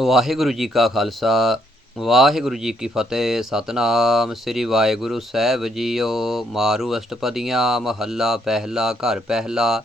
ਵਾਹਿਗੁਰੂ ਜੀ ਕਾ ਖਾਲਸਾ, ਵਾਹਿਗੁਰੂ ਜੀ ਕੀ ਫਤਿਹ। ਸਤਨਾਮ ਸ੍ਰੀ ਵਾਹਿਗੁਰੂ ਸਾਹਿਬ ਜੀਓ। ਮਾਰੂ ਅਸ਼ਟਪਦੀਆਂ, ਮਹੱਲਾ ਪਹਿਲਾ, ਘਰ ਪਹਿਲਾ।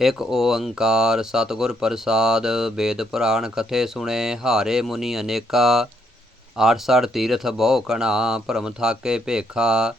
ਇੱਕ ਓੰਕਾਰ ਸਤਿਗੁਰ ਪ੍ਰਸਾਦ, ਵੇਦ ਪੁਰਾਣ ਕਥੇ ਸੁਣੇ, ਹਾਰੇ ਮੁਨੀ ਅਨੇਕਾ। 68 ਤੀਰਥ ਬਹੁ ਕਣਾ, ਭਰਮ ਥਾਕੇ ਭੇਖਾ।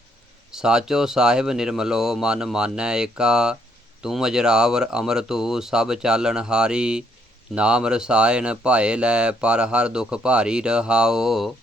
ਸਾਚੋ ਸਾਹਿਬ ਨਿਰਮਲੋ, ਮਨ ਮਾਨੈ ਏਕਾ। ਤੂੰ ਅਜਰਾਵਰ ਅਮਰ ਤੂ ਸਭ ਚਾਲਣ ਹਾਰੀ। ਨਾਮ ਰਸਾਇਣ ਭਾਏ ਲੈ, ਪਰ ਹਰ ਦੁਖ ਭਾਰੀ ਰਹਾਓ।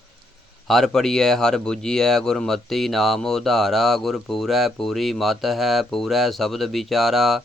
ਹਰ ਪੜੀਐ ਹਰ ਬੁਝੀਐ, ਗੁਰਮਤੀ ਨਾਮ ਉਧਾਰਾ। ਗੁਰ ਪੂਰੈ, ਪੂਰੀ ਮਤ ਹੈ, ਪੂਰੈ ਸ਼ਬਦ ਵਿਚਾਰਾ।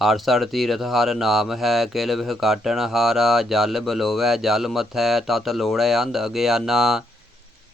68 ਤੀਰਥ, ਹਰ ਨਾਮ ਹੈ, ਕਿਲ ਵਿਖ ਕਾਟਣ ਹਾਰਾ। ਜਲ ਬਲੋਵੈ, ਜਲ ਮਥੈ, ਤਤ ਲੋੜੈ ਅੰਧ ਅਗਿਆਨਾ।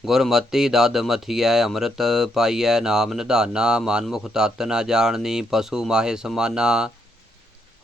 ਗੁਰਮਤੀ ਦਦ ਮਥੀਐ, ਅੰਮ੍ਰਿਤ ਪਾਈਐ, ਨਾਮ ਨਿਧਾਨਾ। ਮਨਮੁਖ ਤਤ ਨਾ ਜਾਣਨੀ, ਪਸ਼ੂ ਮਾਹੇ ਸਮਾਨਾ।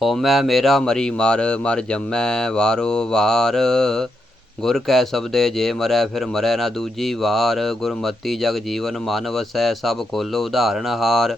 ਹੋਮੈ ਮੇਰਾ ਮਰੀ ਮਰ ਮਰ ਜੰਮੈ ਵਾਰੋ ਵਾਰ। ਗੁਰ ਕੈ ਸਬਦੇ ਜੇ ਮਰੈ, ਫਿਰ ਮਰੈ ਨਾ ਦੂਜੀ ਵਾਰ। ਗੁਰਮਤੀ ਜਗ ਜੀਵਨ ਮਨ ਵਸੈ, ਸਭ ਕੋਲੋ ਉਦਾਹਰਣ ਹਾਰ।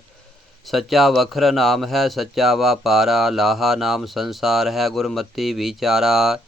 ਸੱਚਾ ਵਖਰ ਨਾਮ ਹੈ, ਸੱਚਾ ਵਾਪਾਰਾ, ਲਾਹਾ ਨਾਮ ਸੰਸਾਰ ਹੈ, ਗੁਰਮਤੀ ਵਿਚਾਰਾ।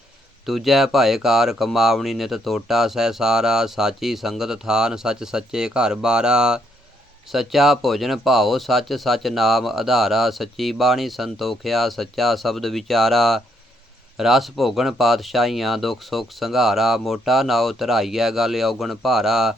ਦੂਜੈ ਭਾਏ ਕਾਰ ਕਮਾਵਣੀ ਨਿਤ ਟੋਟਾ ਸਹਿ ਸਾਰਾ ਸਾਚੀ ਸੰਗਤ ਥਾਨ ਸੱਚ ਸੱਚੇ ਘਰ ਬਾਰਾ। ਸੱਚਾ ਭੋਜਨ ਭਾਓ ਸੱਚ ਸੱਚ ਨਾਮ ਆਧਾਰਾ ਸੱਚੀ ਬਾਣੀ ਸੰਤੋਖਿਆ, ਸੱਚਾ ਸ਼ਬਦ ਵਿਚਾਰਾ। ਰਸ ਭੋਗਣ ਪਾਤਸ਼ਾਹੀਆਂ, ਦੁਖ ਸੁਖ ਸੰਘਾਰਾ, ਮੋਟਾ ਨਾਉ ਧਰਾਈਐ ਗਲ ਔਗਣ ਭਾਰਾ।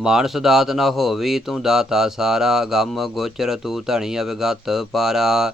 ਮਾਨਸ ਦਾਤ ਨਾ ਹੋਵੀ, ਤੂੰ ਦਾਤਾ ਸਾਰਾ। ਗਮ ਗੋਚਰ ਤੂੰ ਧਣੀ ਅਵਗਤ ਪਾਰਾ।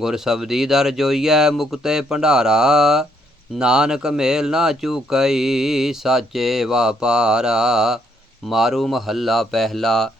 ਗੁਰ ਸਬਦੀ ਦਰ ਜੋਈਐ ਮੁਕਤੇ ਭੰਡਾਰਾ। ਨਾਨਕ ਮੇਲ ਨਾ ਚੂਕਈ, ਸਾਚੇ ਵਾਪਾਰਾ। ਮਾਰੂ ਮਹੱਲਾ ਪਹਿਲਾ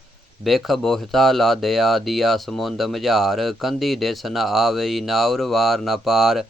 ਬਿਖ ਬੋਹਤਾ ਲਾ ਦਿਆ, ਦੀਆ ਸਮੁੰਦ ਮਝਾਰ ਕੰਦੀ ਦਿਸ ਨ ਆਵਈ ਨਾਉਰ ਵਾਰ ਨ ਪਾਰ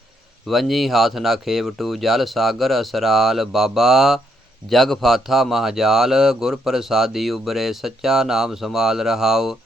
ਵੰਜੀ ਹਾਥ ਨ ਖੇਵਟੂ ਜਲ ਸਾਗਰ ਅਸਰਾਲ, ਬਾਬਾ ਜਗ ਫਾਥਾ ਮਹਾਜਾਲ ਗੁਰ ਪ੍ਰਸਾਦੀ ਉਬਰੇ ਸੱਚਾ ਨਾਮ ਸਮਾਲ ਰਹਾਉ।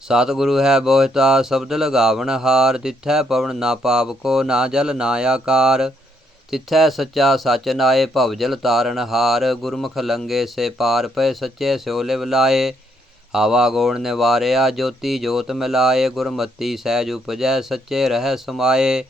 ਸਤਿਗੁਰੂ ਹੈ ਬੋਹਤਾ, ਸ਼ਬਦ ਲਗਾਵਣ ਹਾਰ, ਤਿੱਥੈ ਪਵਨ ਨਾ ਪਾਪ ਕੋ ਨਾ ਜਲ ਨਾ ਆਕਾਰ। ਤਿੱਥੈ ਸੱਚਾ ਸਚ ਨਾਏ ਭਵਜਲ ਤਾਰਨ ਹਾਰ, ਗੁਰਮੁਖ ਲੰਗੇ ਸੇ ਪਾਰ ਪਏ, ਸੱਚੇ ਸਿਓ ਲਿਵ ਲਾਏ। ਆਵਾ ਗੋਣ ਨਿਵਾਰਿਆ, ਜੋਤੀ ਜੋਤ ਮਿਲਾਏ, ਗੁਰਮਤੀ ਸਹਿਜ ਉਪਜੈ, ਸੱਚੇ ਰਹਿ ਸਮਾਏ।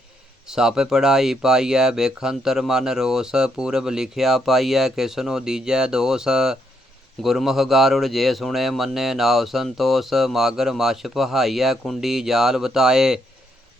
ਸਪ ਪੜਾਈ ਪਾਈਐ ਬੇਖੰਤਰ ਮਨ ਰੋਸ, ਪੂਰਬ ਲਿਖਿਆ ਪਾਈਐ, ਕਿਸਨੋ ਦੀਜੈ ਦੋਸ। ਗੁਰਮੁਖ ਗਾਰੁੜ ਜੇ ਸੁਣੇ, ਮੰਨੇ ਨਾਉ ਸੰਤੋਸ। ਮਾਗਰ ਮਛ ਪਹਾਈਐ, ਕੁੰਡੀ ਜਾਲ ਬਤਾਏ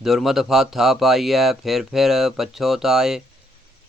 ਦੁਰਮਤ ਫਾਥਾ ਪਾਈਐ ਫਿਰ ਫਿਰ ਪਛੋਤਾਏ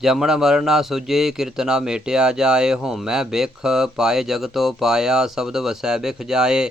ਜਮਣ ਮਰਨਾ ਸੁਜੇ ਕੀਰਤਨਾ ਮੇਟਿਆ ਜਾਏ ਹੋਮੈ ਬਿਖ ਪਾਏ ਜਗਤੋ ਪਾਇਆ ਸ਼ਬਦ ਵਸੈ ਬਿਖ ਜਾਏ।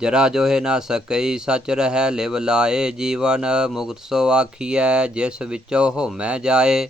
ਜਰਾ ਜੋਹੇ ਨਾ ਸਕਈ ਸਚ ਰਹਿ ਲਿਵ ਲਾਏ, ਜੀਵਨ ਮੁਕਤ ਸੋ ਆਖੀਐ, ਜਿਸ ਵਿੱਚੋਂ ਹੋਮੈ ਜਾਏ।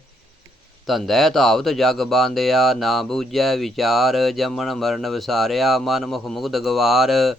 ਧੰਦੈ ਧਾਵਤ ਜਗ ਬਾਂਧਿਆ, ਨਾ ਬੂਝੈ ਵਿਚਾਰ, ਜਮਣ ਮਰਨ ਵਿਸਾਰਿਆ, ਮਨ ਮੁਖ ਮੁਗਧ ਗਵਾਰ।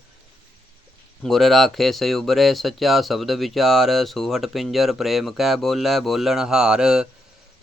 ਗੁਰ ਰਾਖੇ ਸੇ ਉਬਰੇ ਸੱਚਾ ਸ਼ਬਦ ਵਿਚਾਰ, ਸੂਹਟ ਪਿੰਜਰ ਪ੍ਰੇਮ ਕੈ ਬੋਲੇ ਬੋਲਣ ਹਾਰ।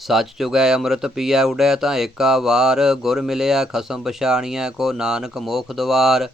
ਸੱਚ ਚੁਗੈ ਅੰਮ੍ਰਿਤ ਪੀਐ ਉਡੈ ਤਾਂ ਏਕਾ ਵਾਰ, ਗੁਰ ਮਿਲਿਆ ਖਸਮ ਪਛਾਣੀਐ ਕੋ ਨਾਨਕ ਮੋਖ ਦਵਾਰ।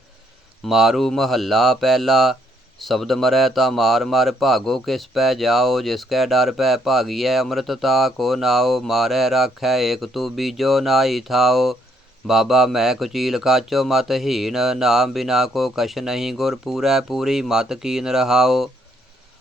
ਮਾਰੂ ਮਹੱਲਾ ਪਹਿਲਾ, ਸ਼ਬਦ ਮਰੈ ਤਾਂ ਮਾਰ ਮਾਰ ਭਾਗੋ ਕਿਸ ਪੈ ਜਾਓ, ਜਿਸ ਕੈ ਡਰ ਪੈ ਭਾਗੀਐ ਅੰਮ੍ਰਿਤ ਤਾ ਕੋ ਨਾਓ, ਮਾਰੈ ਰਾਖੈ ਏਕ ਤੂ ਬੀਜੋ ਨਾਈ ਥਾਓ। ਬਾਬਾ ਮੈਂ ਕੁਚੀਲ ਕਾਚੋ ਮਤ ਹੀਨ ਨਾਮ ਬਿਨਾ ਕੋ ਕਛ ਨਹੀਂ ਗੁਰ ਪੂਰੈ ਪੂਰੀ ਮਤ ਕੀਨ ਰਹਾਓ।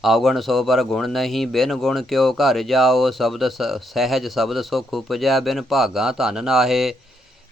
ਆਵਗਣ ਸੋ ਪਰ ਗੁਣ ਨਹੀਂ, ਬਿਨ ਗੁਣ ਕਿਉ ਘਰ ਜਾਓ, ਸ਼ਬਦ ਸਹਿਜ ਸ਼ਬਦ ਸੁਖ ਉਪਜੈ, ਬਿਨ ਭਾਗਾ ਧਨ ਨਾਹੇ।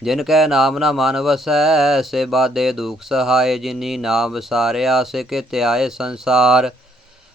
ਜਿਨ ਕੈ ਨਾਮ ਨਾ ਮਨ ਵਸੈ ਸੇ ਬਾਦੇ ਦੁਖ ਸਹਾਏ, ਜਿਨੀ ਨਾਮ ਵਿਸਾਰਿਆ ਸੇ ਕਿਤੇ ਆਏ ਸੰਸਾਰ।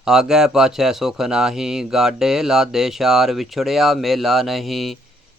ਆਗੇ ਪਾਛੈ ਸੁਖ ਨਾਹੀ, ਗਾਡੇ ਲਾਦੇ ਸ਼ਾਰ, ਵਿਛੜਿਆ ਮੇਲਾ ਨਹੀਂ।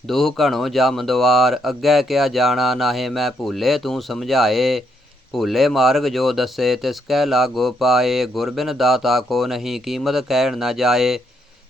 ਦੁਖ ਘਣੋ ਜਮ ਦਵਾਰ ਅੱਗੇ ਕਿਆ ਜਾਣਾ ਨਾਹੇ, ਮੈਂ ਭੂਲੇ ਤੂੰ ਸਮਝਾਏ। ਭੂਲੇ ਮਾਰਗ ਜੋ ਦੱਸੇ, ਤਿਸ ਕੈ ਲਾਗੋ ਪਾਏ। ਗੁਰਬਿਨ ਦਾਤਾ ਕੋ ਨਹੀਂ ਕੀਮਤ ਕਹਿਣ ਨਾ ਜਾਏ।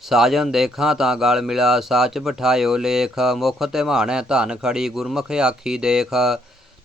ਸਾਜਨ ਦੇਖਾਂ ਤਾਂ ਗਲ ਮਿਲਾ, ਸਾਚ ਬਿਠਾਇਓ ਲੇਖ। ਮੁਖ ਤੇ ਮਾਣੈ ਧਨ ਖੜੀ, ਗੁਰਮੁਖ ਆਖੀ ਦੇਖ।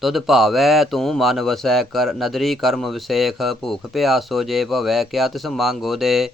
ਤੁਧ ਭਾਵੈ ਤੂੰ ਮਨ ਵਸੈ ਕਰ, ਨਦਰੀ ਕਰਮ ਵਿਸੇਖ। ਭੂਖ ਪਿਆਸੋ ਜੇ ਭਵੈ, ਕਿਆ ਤਿਸ ਮੰਗੋ ਦੇ।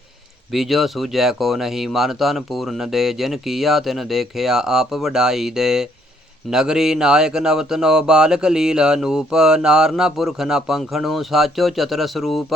ਬੀਜੋ ਸੂਜੈ ਕੋ ਨਹੀਂ, ਮਨ ਤਨ ਪੂਰਨ ਦੇ। ਜਿਨ ਕੀਆ ਤਿਨ ਦੇਖਿਆ, ਆਪ ਵਡਾਈ ਦੇ। ਨਗਰੀ ਨਾਇਕ ਨਵਤ ਨੋ ਬਾਲਕ ਲੀਲ ਅਨੂਪ ਨਾਰਨਾ ਪੁਰਖ ਨਾ ਪੰਖਣੂ ਸਾਚੋ ਚਤਰ ਸਰੂਪ।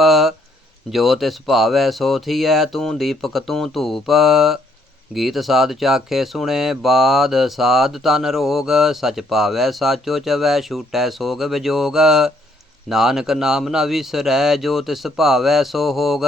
ਜੋ ਤਿਸ ਭਾਵੈ ਸੋ ਥੀਐ, ਤੂੰ ਦੀਪਕ ਤੂੰ ਧੂਪ। ਗੀਤ ਸਾਧ ਚਾਖੇ ਸੁਣੇ, ਬਾਦ ਸਾਧ ਤਨ ਰੋਗ। ਸਚ ਭਾਵੈ ਸਾਚੋ ਚਵੈ, ਛੂਟੈ ਸੋਗ ਵਿਜੋਗ। ਨਾਨਕ ਨਾਮ ਨਾ ਵਿਸਰੈ, ਜੋ ਤਿਸ ਭਾਵੈ ਸੋ ਹੋਗ।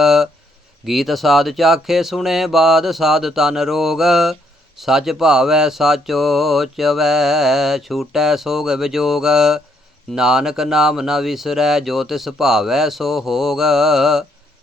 ਗੀਤ ਸਾਧ ਚਾਖੇ ਸੁਣੇ, ਬਾਦ ਸਾਧ ਤਨ ਰੋਗ। ਸੱਚ ਭਾਵੈ, ਸਾਚੋ ਚਵੈ ਛੂਟੈ ਸੋਗ ਵਿਜੋਗ। ਨਾਨਕ ਨਾਮ ਨ ਵਿਸਰੈ, ਜੋ ਤਿਸ ਭਾਵੈ ਸੋ ਹੋਗ।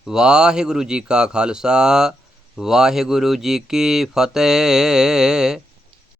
ਵਾਹਿਗੁਰੂ ਜੀ ਕਾ ਖਾਲਸਾ, ਵਾਹਿਗੁਰੂ ਜੀ ਕੀ ਫਤਿਹ।